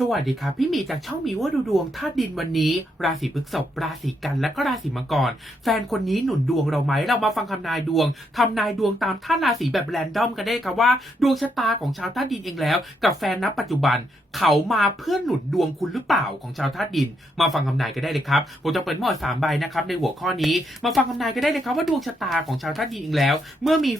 สวัสดีครับพี่มีจากช่องมีว่าดูดวงธาตุดินวันนี้ ราศีพฤษภราศีกันและก็ราศีมังกร แฟนคนนี้หนุนดวงเราไหมเรามาฟังคำนายดวงทำนายดวงตามธาตุราศีแบบแรนดอมกันได้ครับว่า ดวงชะตาของชาวธาตุดินเองแล้ว กับแฟนณปัจจุบัน เขามาเพื่อหนุนดวงคุณหรือเปล่าของชาวธาตุดิน มาฟังคำนายกันได้เลยครับผมจะเปิดหมดสามใบนะครับในหัวข้อนี้ มาฟังคำนายกันได้เลยครับว่าดวงชะตาของชาวธาตุดินเองแล้ว เมื่อมี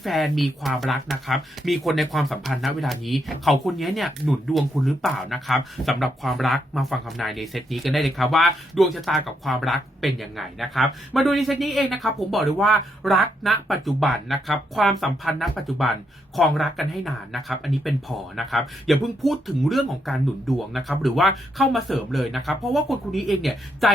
แฟนมีความรักนะครับมีคนในความสัมพันธ์ณเวลานี้ เขาคนนี้เนี่ยหนุนดวงคุณหรือเปล่านะครับสำหรับความรักมาฟังคำนายในเซตนี้กันได้เลยครับว่าดวงชะตากับความรักเป็นยังไงนะครับ มาดูในเซตนี้เองนะครับ ผมบอกเลยว่ารักณปัจจุบันนะครับ ความสัมพันธ์ณปัจจุบันครองรักกันให้นานนะครับ อันนี้เป็นพอนะครับอย่าเพิ่งพูดถึงเรื่องของการหนุนดวงนะครับ หรือว่าเข้ามาเสริมเลยนะครับ เพราะว่าคนคนนี้เองเนี่ยใจ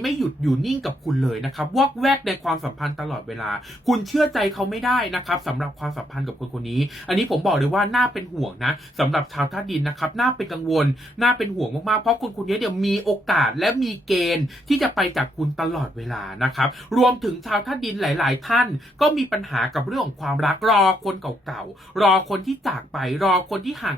ไม่หยุดอยู่นิ่งกับคุณเลยนะครับวอกแวกในความสัมพันธ์ตลอดเวลา คุณเชื่อใจเขาไม่ได้นะครับสำหรับความสัมพันธ์กับคนคนนี้ อันนี้ผมบอกเลยว่าน่าเป็นห่วงนะสำหรับชาวธาตุดินนะครับน่าเป็นกังวลน่าเป็นห่วงมากๆ เพราะคนคนนี้เดี๋ยวมีโอกาสและมีเกณฑ์ที่จะไปจากคุณตลอดเวลานะครับ รวมถึงชาวธาดินหลาย ๆ ท่านก็มีปัญหากับเรื่องของความรักรอคนเก่าๆ รอคนที่จากไป รอคนที่ห่าง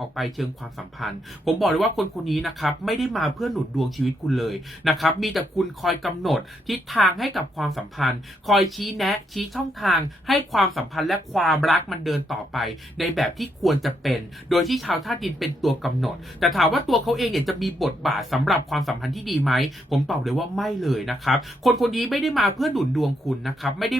ออกไปเชิงความสัมพันธ์ ผมบอกเลยว่าคนคนนี้นะครับไม่ได้มาเพื่อหนุนดวงชีวิตคุณเลยนะครับมีแต่คุณคอยกำหนดทิศทางให้กับความสัมพันธ์ คอยชี้แนะ ชี้ช่องทาง ให้ความสัมพันธ์และความรักมันเดินต่อไป ในแบบที่ควรจะเป็น โดยที่ชาวธาดินเป็นตัวกำหนด แต่ถามว่าตัวเขาเองเนี่ยจะมีบทบาทสำหรับความสัมพันธ์ที่ดีไหม ผมตอบเลยว่าไม่เลยนะครับ คนคนนี้ไม่ได้มาเพื่อหนุนดวงคุณนะครับ ไม่ได้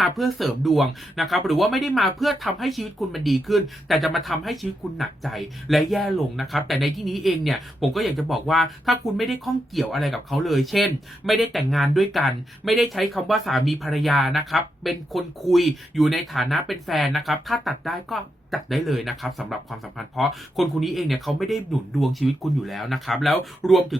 มาเพื่อเสริมดวงนะครับ หรือว่าไม่ได้มาเพื่อทำให้ชีวิตคุณมันดีขึ้น แต่จะมาทำให้ชีวิตคุณหนักใจและแย่ลงนะครับ แต่ในที่นี้เองเนี่ย ผมก็อยากจะบอกว่าถ้าคุณไม่ได้ข้องเกี่ยวอะไรกับเขาเลย เช่น ไม่ได้แต่งงานด้วยกัน ไม่ได้ใช้คำว่าสามีภรรยานะครับ เป็นคนคุยอยู่ในฐานะเป็นแฟนนะครับ ถ้าตัดได้ก็ตัดได้เลยนะครับสำหรับความสัมพันธ์เพราะคนคนนี้เองเนี่ยเขาไม่ได้หนุนดวงชีวิตคุณอยู่แล้วนะครับแล้วรวมถึ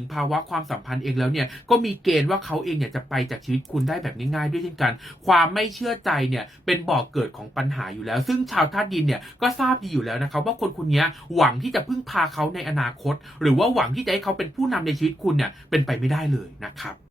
งภาวะความสัมพันธ์เองแล้วเนี่ยก็มีเกณฑ์ว่าเขาเองเนี่ยจะไปจากชีวิตคุณได้แบบง่ายๆด้วยเช่นกัน ความไม่เชื่อใจเนี่ยเป็นบ่อกเกิดของปัญหาอยู่แล้ว ซึ่งชาวธาตุดินเนี่ยก็ทราบดีอยู่แล้วนะครับว่าคนคนนี้หวังที่จะพึ่งพาเขาในอนาคต หรือว่าหวังที่จะให้เขาเป็นผู้นำในชีวิตคุณเนี่ยเป็นไปไม่ได้เลยนะครับ